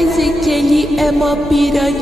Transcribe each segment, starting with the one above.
É que ele é mó piranha.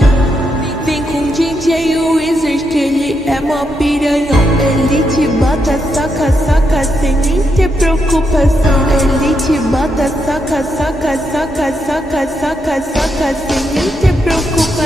Vem com DJ Wizard que ele é mó piranhão Ele te bota, saca, saca sem nem ter preocupação. Ele te bota, saca, saca, saca, saca, saca, saca sem nem ter preocupação.